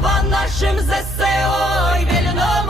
Слава нашим ЗСО і вільному!